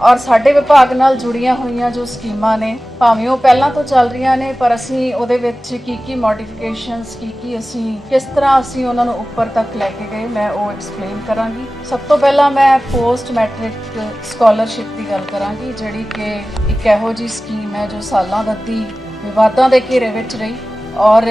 ਔਰ ਸਾਡੇ ਵਿਭਾਗ ਨਾਲ ਜੁੜੀਆਂ ਹੋਈਆਂ ਜੋ ਸਕੀਮਾਂ ਨੇ, ਭਾਵੇਂ ਉਹ ਪਹਿਲਾਂ ਤੋਂ ਚੱਲ ਰਹੀਆਂ ਨੇ, ਪਰ ਅਸੀਂ ਉਹਦੇ ਵਿੱਚ ਕੀ ਕੀ ਮੋਡੀਫਿਕੇਸ਼ਨਸ ਕੀ ਕੀ ਅਸੀਂ, ਕਿਸ ਤਰ੍ਹਾਂ ਅਸੀਂ ਉਹਨਾਂ ਨੂੰ ਉੱਪਰ ਤੱਕ ਲੈ ਕੇ ਗਏ, ਮੈਂ ਉਹ ਐਕਸਪਲੇਨ ਕਰਾਂਗੀ। ਸਭ ਤੋਂ ਪਹਿਲਾਂ ਮੈਂ ਪੋਸਟ ਮੈਟ੍ਰਿਕ ਸਕਾਲਰਸ਼ਿਪ ਦੀ ਗੱਲ ਕਰਾਂਗੀ, ਜਿਹੜੀ ਕਿ ਇੱਕ ਇਹੋ ਜੀ ਸਕੀਮ ਹੈ ਜੋ ਸਾਲਾਂ ਬੱਧੀ ਵਿਵਾਦਾਂ ਦੇ ਘੇਰੇ ਵਿੱਚ ਰਹੀ ਔਰ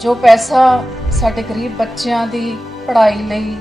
ਜੋ ਪੈਸਾ ਸਾਡੇ ਗਰੀਬ ਬੱਚਿਆਂ ਦੀ ਪੜ੍ਹਾਈ ਲਈ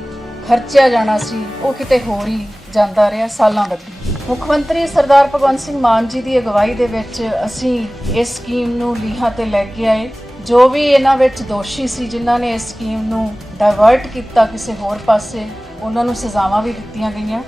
ਖਰਚਿਆ ਜਾਣਾ ਸੀ, ਉਹ ਕਿਤੇ ਹੋਰ ਹੀ ਜਾਂਦਾ ਰਿਹਾ ਸਾਲਾਂ ਬੱਧੀ ਮੁੱਖ ਮੰਤਰੀ ਸਰਦਾਰ ਭਗਵੰਤ ਸਿੰਘ ਮਾਨ ਜੀ ਦੀ ਅਗਵਾਈ ਦੇ ਵਿੱਚ ਅਸੀਂ ਇਸ ਸਕੀਮ ਨੂੰ ਲੀਹਾਂ ਤੇ ਲੈ ਕੇ ਆਏ। ਜੋ ਵੀ ਇਹਨਾਂ ਵਿੱਚ ਦੋਸ਼ੀ ਸੀ, ਜਿਨ੍ਹਾਂ ਨੇ ਇਸ ਸਕੀਮ ਨੂੰ ਡਾਇਵਰਟ ਕੀਤਾ ਕਿਸੇ ਹੋਰ ਪਾਸੇ, ਉਹਨਾਂ ਨੂੰ ਸਜ਼ਾਵਾਂ ਵੀ ਦਿੱਤੀਆਂ ਗਈਆਂ।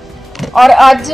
ਔਰ ਅੱਜ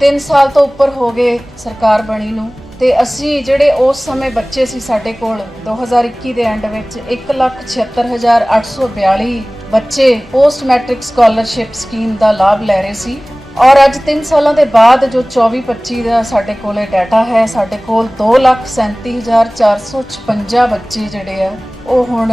3 ਸਾਲ ਤੋਂ ਉੱਪਰ ਹੋ ਗਏ ਸਰਕਾਰ ਬਣੀ ਨੂੰ ਤੇ ਅਸੀਂ ਜਿਹੜੇ ਉਸ ਸਮੇਂ ਬੱਚੇ ਸੀ ਸਾਡੇ ਕੋਲ 2021 ਦੇ ਐਂਡ ਵਿੱਚ 176842 ਬੱਚੇ ਪੋਸਟ ਮੈਟ੍ਰਿਕ ਸਕਾਲਰਸ਼ਿਪ ਸਕੀਮ ਦਾ ਲਾਭ ਲੈ ਰਹੇ ਸੀ। ਔਰ ਅੱਜ 3 ਸਾਲਾਂ ਦੇ ਬਾਅਦ ਜੋ 24-25 ਦਾ ਸਾਡੇ ਕੋਲੇ ਡਾਟਾ ਹੈ, ਸਾਡੇ ਕੋਲ 237456 ਬੱਚੇ ਜਿਹੜੇ ਆ, ਉਹ ਹੁਣ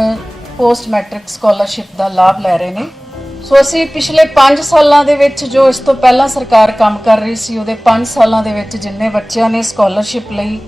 ਪੋਸਟ ਮੈਟ੍ਰਿਕ ਸਕਾਲਰਸ਼ਿਪ ਦਾ ਲਾਭ ਲੈ ਰਹੇ ਨੇ। ਸੋ ਅਸੀਂ ਪਿਛਲੇ 5 ਸਾਲਾਂ ਦੇ ਵਿੱਚ ਜੋ ਇਸ ਤੋਂ ਪਹਿਲਾਂ ਸਰਕਾਰ ਕੰਮ ਕਰ ਰਹੀ ਸੀ, ਉਹਦੇ 5 ਸਾਲਾਂ ਦੇ ਵਿੱਚ ਜਿੰਨੇ ਬੱਚਿਆਂ ਨੇ ਸਕਾਲਰਸ਼ਿਪ ਲਈ,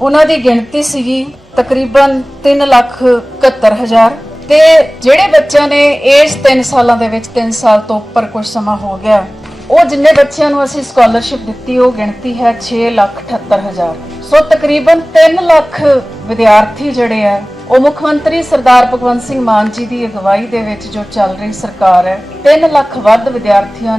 ਉਹਨਾਂ ਦੀ ਗਿਣਤੀ ਸੀਗੀ ਤਕਰੀਬਨ 371000 ਤੇ ਜਿਹੜੇ ਬੱਚਿਆਂ ਨੇ ਏਜ 3 ਸਾਲਾਂ ਦੇ ਵਿੱਚ 3 ਸਾਲ ਤੋਂ ਉੱਪਰ ਕੁਝ ਸਮਾਂ ਹੋ ਗਿਆ ਉਹ ਜਿੰਨੇ ਬੱਚਿਆਂ ਨੂੰ ਅਸੀਂ ਸਕਾਲਰਸ਼ਿਪ ਦਿੱਤੀ, ਉਹ ਗਿਣਤੀ ਹੈ 678000 ਸੋ ਤਕਰੀਬਨ 3 ਲੱਖ ਵਿਦਿਆਰਥੀ ਜਿਹੜੇ ਆ, ਉਹ ਮੁੱਖ ਮੰਤਰੀ ਸਰਦਾਰ ਭਗਵੰਤ ਸਿੰਘ ਮਾਨ ਜੀ ਦੀ ਅਗਵਾਈ ਦੇ ਵਿੱਚ ਜੋ ਚੱਲ ਰਹੀ ਸਰਕਾਰ ਹੈ 3 ਲੱਖ ਵੱਧ ਵਿਦਿਆਰਥੀਆਂ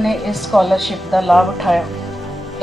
ਨੇ ਇਸ ਸਕਾਲਰਸ਼ਿਪ ਦਾ ਲਾਭ ਉਠਾਇਆ।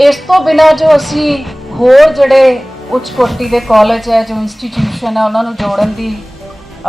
ਇਸ ਤੋਂ ਬਿਨਾ ਜੋ ਅਸੀਂ ਹੋਰ ਜਿਹੜੇ ਉੱਚ ਕੋਟੀ ਦੇ ਕਾਲਜ ਹੈ, ਜੋ ਇੰਸਟੀਟਿਊਸ਼ਨ ਹੈ, ਉਹਨਾਂ ਨੂੰ ਜੋੜਨ ਦੀ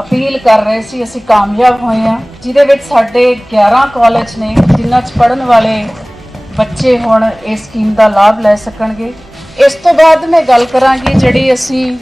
ਅਪੀਲ ਕਰ ਰਹੇ ਸੀ, ਅਸੀਂ ਕਾਮਯਾਬ ਹੋਏ ਹਾਂ, ਜਿਹਦੇ ਵਿੱਚ ਸਾਡੇ 11 ਕਾਲਜ ਨੇ, ਜਿਨ੍ਹਾਂ 'ਚ ਪੜਨ ਵਾਲੇ ਬੱਚੇ ਹੁਣ ਇਸ ਸਕੀਮ ਦਾ ਲਾਭ ਲੈ ਸਕਣਗੇ। ਇਸ ਤੋਂ ਬਾਅਦ ਮੈਂ ਗੱਲ ਕਰਾਂਗੀ ਜਿਹੜੀ ਅਸੀਂ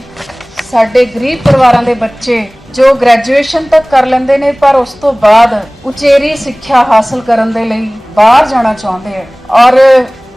ਸਾਡੇ ਗਰੀਬ ਪਰਿਵਾਰਾਂ ਦੇ ਬੱਚੇ ਜੋ ਗ੍ਰੈਜੂਏਸ਼ਨ ਤੱਕ ਕਰ ਲੈਂਦੇ ਨੇ, ਪਰ ਉਸ ਤੋਂ ਬਾਅਦ ਉਚੇਰੀ ਸਿੱਖਿਆ ਹਾਸਲ ਕਰਨ ਦੇ ਲਈ ਬਾਹਰ ਜਾਣਾ ਚਾਹੁੰਦੇ ਆ। ਔਰ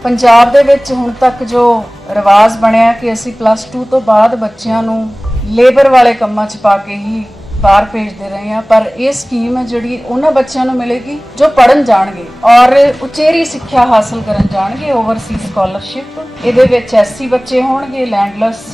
ਪੰਜਾਬ ਦੇ ਵਿੱਚ ਹੁਣ ਤੱਕ ਜੋ ਰਿਵਾਜ ਬਣਿਆ ਕਿ ਅਸੀਂ ਪਲੱਸ 2 ਤੋਂ ਬਾਅਦ ਬੱਚਿਆਂ ਨੂੰ ਲੇਬਰ ਵਾਲੇ ਕੰਮਾਂ 'ਚ ਪਾ ਕੇ ਹੀ ਬਾਹਰ ਭੇਜਦੇ ਰਹੇ ਆ ਪਰ ਇਹ ਸਕੀਮ ਹੈ ਜਿਹੜੀ ਉਹਨਾਂ ਬੱਚਿਆਂ ਨੂੰ ਮਿਲੇਗੀ ਜੋ ਪੜਨ ਜਾਣਗੇ ਔਰ ਉਚੇਰੀ ਸਿੱਖਿਆ ਹਾਸਲ ਕਰਨ ਜਾਣਗੇ ਓਵਰਸੀਜ਼ ਸਕਾਲਰਸ਼ਿਪ ਇਹਦੇ ਵਿੱਚ ਐਸਸੀ ਬੱਚੇ ਹੋਣਗੇ ਲੈਂਡਲੈਸ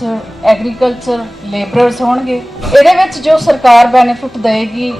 ਐਗਰੀਕਲਚਰ ਲੇਬਰਰਸ ਹੋਣਗੇ। ਇਹਦੇ ਵਿੱਚ ਜੋ ਸਰਕਾਰ ਬੈਨੀਫਿਟ ਦੇਗੀ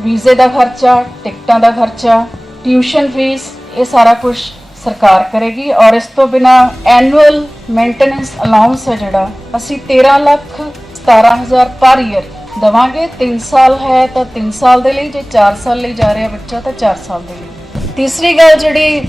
ਵੀਜ਼ੇ ਦਾ ਖਰਚਾ, ਟਿਕਟਾਂ ਦਾ ਖਰਚਾ ਟਿਊਸ਼ਨ ਫੀਸ ਇਹ ਸਾਰਾ ਕੁਝ ਸਰਕਾਰ ਕਰੇਗੀ ਔਰ ਇਸ ਤੋਂ ਬਿਨਾ ਐਨੂਅਲ ਮੇਨਟੇਨੈਂਸ ਅਲਾਉਂਸ ਹੈ ਜਿਹੜਾ, ਅਸੀਂ 13 ਲੱਖ 17000 ਪਰ ਈਅਰ ਦਵਾਂਗੇ। 3 ਸਾਲ ਹੈ ਤਾਂ 3 ਸਾਲ ਦੇ ਲਈ, ਜੇ 4 ਸਾਲ ਲਈ ਜਾ ਰਿਹਾ ਬੱਚਾ ਤਾਂ 4 ਸਾਲ ਦੇ ਲਈ। ਤੀਸਰੀ ਗੱਲ ਜਿਹੜੀ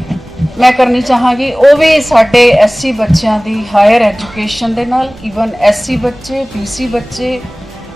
ਮੈਂ ਕਰਨੀ ਚਾਹਾਂਗੀ, ਉਹ ਵੀ ਸਾਡੇ ਐਸਸੀ ਬੱਚਿਆਂ ਦੀ ਹਾਇਰ ਐਜੂਕੇਸ਼ਨ ਦੇ ਨਾਲ ਇਵਨ ਐਸਸੀ ਬੱਚੇ ਬੀਸੀ ਬੱਚੇ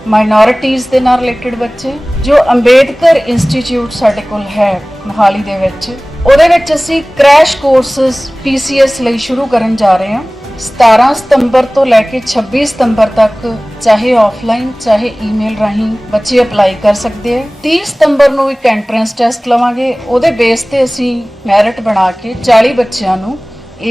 ਮਾਈਨੋਰਿਟੀਜ਼ ਦੇ ਨਾਲ ਰਿਲੇਟਡ ਬੱਚੇ, ਜੋ ਅੰਬੇਦਕਰ ਇੰਸਟੀਚਿਊਟ ਸਾਡੇ ਕੋਲ ਹੈ ਮੋਹਾਲੀ ਦੇ ਵਿੱਚ। ਉਹਦੇ ਵਿੱਚ ਅਸੀਂ ਕ੍ਰੈਸ਼ ਕੋਰਸਸ ਪੀਸੀਐਸ ਲਈ ਸ਼ੁਰੂ ਕਰਨ ਜਾ ਰਹੇ ਹਾਂ। 17 ਸਤੰਬਰ ਤੋਂ ਲੈ ਕੇ 26 ਸਤੰਬਰ ਤੱਕ ਚਾਹੇ ਆਫਲਾਈਨ ਚਾਹੇ ਈਮੇਲ ਰਾਹੀਂ ਬੱਚੇ ਅਪਲਾਈ ਕਰ ਸਕਦੇ ਆ। 30 ਸਤੰਬਰ ਨੂੰ ਇੱਕ ਐਂਟਰੈਂਸ ਟੈਸਟ ਲਵਾਂਗੇ। ਉਹਦੇ ਬੇਸ ਤੇ ਅਸੀਂ ਮੈਰਿਟ ਬਣਾ ਕੇ 40 ਬੱਚਿਆਂ ਨੂੰ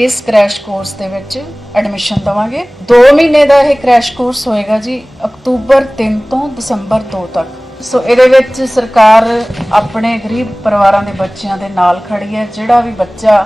ਇਸ ਕ੍ਰੈਸ਼ ਕੋਰਸ ਦੇ ਵਿੱਚ ਐਡਮਿਸ਼ਨ ਦਵਾਂਗੇ। 2 ਮਹੀਨੇ ਦਾ ਇਹ ਕ੍ਰੈਸ਼ ਕੋਰਸ ਹੋਏਗਾ ਜੀ ਅਕਤੂਬਰ 3 ਤੋਂ ਦਸੰਬਰ 2 ਤੱਕ। ਸੋ ਇਹਦੇ ਵਿੱਚ ਸਰਕਾਰ ਆਪਣੇ ਗਰੀਬ ਪਰਿਵਾਰਾਂ ਦੇ ਬੱਚਿਆਂ ਦੇ ਨਾਲ ਖੜੀ ਹੈ। ਜਿਹੜਾ ਵੀ ਬੱਚਾ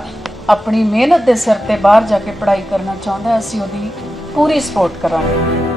ਆਪਣੀ ਮਿਹਨਤ ਦੇ ਸਿਰ ਤੇ ਬਾਹਰ ਜਾ ਕੇ ਪੜ੍ਹਾਈ ਕਰਨਾ ਚਾਹੁੰਦਾ ਹੈ, ਅਸੀਂ ਉਹਦੀ ਪੂਰੀ ਸਪੋਰਟ ਕਰਾਂਗੇ।